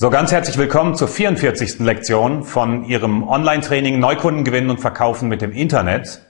So, ganz herzlich willkommen zur 44. Lektion von Ihrem Online-Training Neukunden gewinnen und verkaufen mit dem Internet.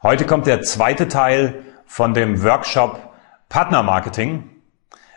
Heute kommt der zweite Teil von dem Workshop Partnermarketing.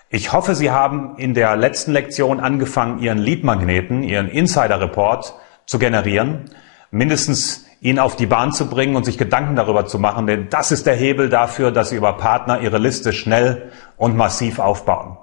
Ich hoffe, Sie haben in der letzten Lektion angefangen, Ihren Lead-Magneten, Ihren Insider-Report zu generieren, mindestens ihn auf die Bahn zu bringen und sich Gedanken darüber zu machen, denn das ist der Hebel dafür, dass Sie über Partner Ihre Liste schnell und massiv aufbauen.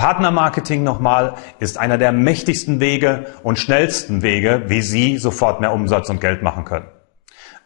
Partnermarketing nochmal ist einer der mächtigsten Wege und schnellsten Wege, wie Sie sofort mehr Umsatz und Geld machen können.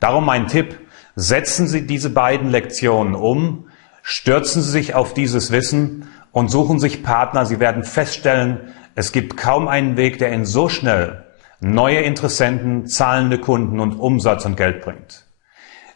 Darum mein Tipp, setzen Sie diese beiden Lektionen um, stürzen Sie sich auf dieses Wissen und suchen sich Partner. Sie werden feststellen, es gibt kaum einen Weg, der Ihnen so schnell neue Interessenten, zahlende Kunden und Umsatz und Geld bringt.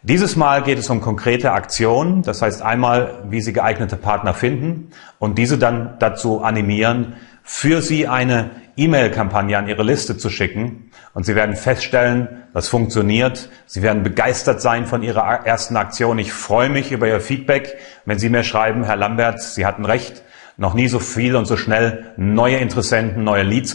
Dieses Mal geht es um konkrete Aktionen, das heißt einmal, wie Sie geeignete Partner finden und diese dann dazu animieren, für Sie eine E-Mail-Kampagne an Ihre Liste zu schicken. Und Sie werden feststellen, das funktioniert. Sie werden begeistert sein von Ihrer ersten Aktion. Ich freue mich über Ihr Feedback, wenn Sie mir schreiben, Herr Lambert, Sie hatten recht, noch nie so viel und so schnell neue Interessenten, neue Leads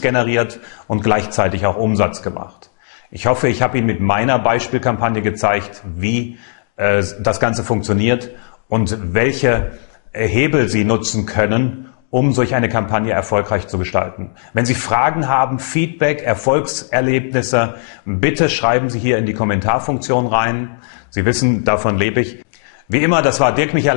generiert und gleichzeitig auch Umsatz gemacht. Ich hoffe, ich habe Ihnen mit meiner Beispielkampagne gezeigt, wie äh, das Ganze funktioniert und welche Hebel Sie nutzen können, um solch eine Kampagne erfolgreich zu gestalten. Wenn Sie Fragen haben, Feedback, Erfolgserlebnisse, bitte schreiben Sie hier in die Kommentarfunktion rein. Sie wissen, davon lebe ich. Wie immer, das war Dirk Michael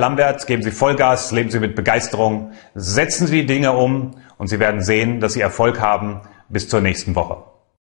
Lambert. Geben Sie Vollgas, leben Sie mit Begeisterung, setzen Sie die Dinge um und Sie werden sehen, dass Sie Erfolg haben. Bis zur nächsten Woche.